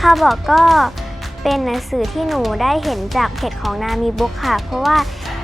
คาบอกก็เป็นหนังสือที่หนูได้เห็นจากเพจของนามีบุ๊กค่ะ เพราะว่า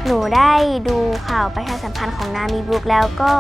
หนูได้ดูข่าวประชาสัมพันธ์ของนามีบุ๊กแล้วก็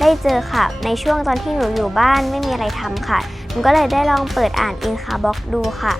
ได้เจอค่ะ ในช่วงตอนที่หนูอยู่บ้านไม่มีอะไรทำค่ะหนูก็เลยได้ลองเปิดอ่านอินคาบ็อกดูค่ะ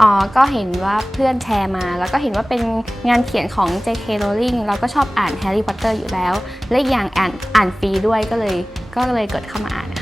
อ๋อก็เห็นว่าเพื่อนแชร์มา แล้วก็เห็นว่าเป็นงานเขียนของ J.K. Rowling เราก็ชอบอ่าน Harry Potter อร์อยู่แล้ว และอีกอย่างอ่านอ่านฟรีด้วยก็เลยก็เลยเกิดเข้ามาอ่านนะ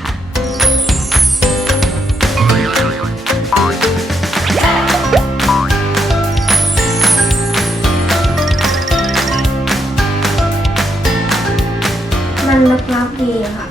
คะ มันลึกลับดีค่ะ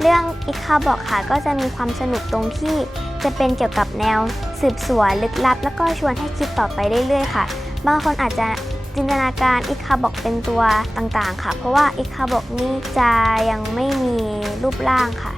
เรื่องอิคาบอกค่ะก็จะมีความสนุกตรงที่จะเป็นเกี่ยวกับแนวสืบสวนลึกลับ แล้วก็ชวนให้คิดต่อไปเรื่อยๆค่ะ บางคนอาจจะจินตนาการอิคาบอกเป็นตัวต่างๆ ค่ะ เพราะว่าอิคาบอกนี่จะยังไม่มีรูปร่างค่ะ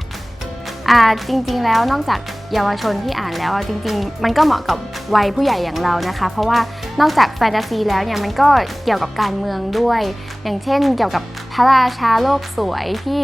อ่าจริงๆแล้วนอกจากเยาวชนที่อ่านแล้วอะจริง ๆ มันก็เหมาะกับวัยผู้ใหญ่อย่างเรานะคะ เพราะว่านอกจากแฟนตาซีแล้วเนี่ยมันก็เกี่ยวกับการเมืองด้วย อย่างเช่น เกี่ยวกับ พระราชาโลกสวยที่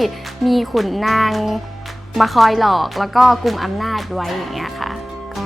มีขุนนางมาคอยหลอกแล้วก็กลุ่มอำนาจไว้อย่างเงี้ยค่ะ ก็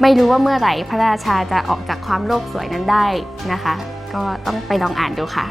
ไม่รู้ว่าเมื่อไหร่พระราชาจะออกจากความโลกสวยนั้นได้นะคะ ก็ต้องไปลองอ่านดูค่ะ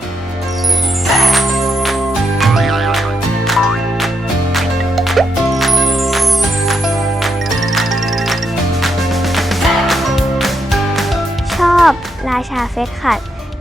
ชอบราชาเฟสค่ะ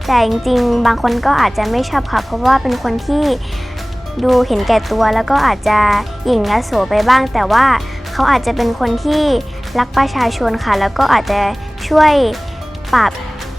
แต่จริงๆ บางคนก็อาจจะไม่ชอบค่ะ เพราะว่าเป็นคนที่ดูเห็นแก่ตัวแล้วก็อาจจะหยิ่งยโสไปบ้าง แต่ว่าเขาอาจจะเป็นคนที่รักประชาชนค่ะ แล้วก็อาจจะช่วยปราบ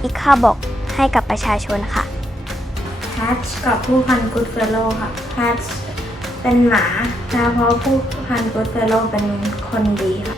อิคาบอกให้กับประชาชนค่ะแพทช์กับผู้พันกูดเฟลโลค่ะแพทช์เป็นหมาแล้วเพราะผู้พันกูดเฟลโลเป็นคนดีค่ะ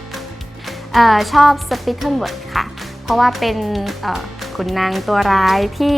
เออชอบสปิทเทิลเวิร์ดค่ะ เพราะว่าเป็นเอ่อ ขุนนางตัวร้ายที่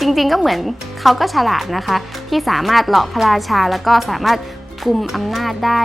จริงๆก็เหมือนเขาก็ฉลาดนะคะ ที่สามารถหลอกพระราชาแล้วก็สามารถกุมอำนาจได้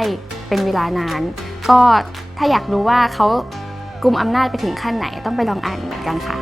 เป็นเวลานาน ก็ถ้าอยากรู้ว่าเขากุมอำนาจไปถึงขั้นไหนต้องไปลองอ่านเหมือนกันค่ะ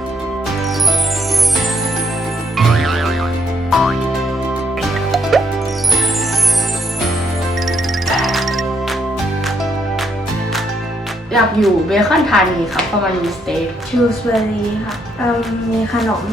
อยากอยู่เบคอนธานีครับพอมาอยู่สเตทชูสเบอรี่ค่ะเอิ่มมีขนม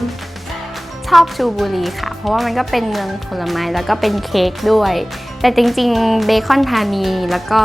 ชอบชูบุรีค่ะ เพราะว่ามันก็เป็นเมืองผลไม้แล้วก็เป็นเค้กด้วย แต่จริงๆเบคอนธานีแล้วก็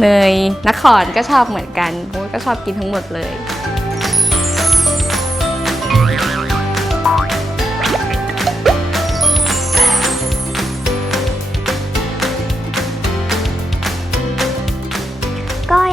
เนยนครก็ชอบเหมือนกันเพราะว่าก็ชอบกินทั้งหมดเลย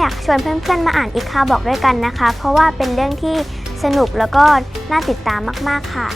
ากชวนเพื่อนๆมาอ่านอิคาบอกด้วยกันนะคะ เพราะว่าเป็นเรื่องที่สนุกแล้วก็น่าติดตามมากๆค่ะ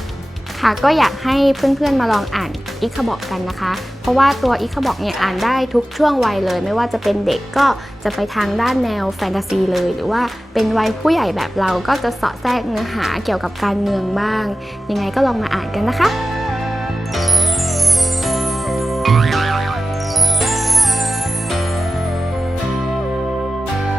ค่ะก็อยากให้เพื่อนๆมาลองอ่านอิคาบอกกันนะคะ เพราะว่าตัวอิคาบอกเนี่ยอ่านได้ทุกช่วงวัยเลย ไม่ว่าจะเป็นเด็กก็จะไปทางด้านแนวแฟนตาซีเลย หรือว่าเป็นวัยผู้ใหญ่แบบเราก็จะเสาะแทรกเนื้อหาเกี่ยวกับการเมืองบ้าง ยังไงก็ลองมาอ่านกันนะคะ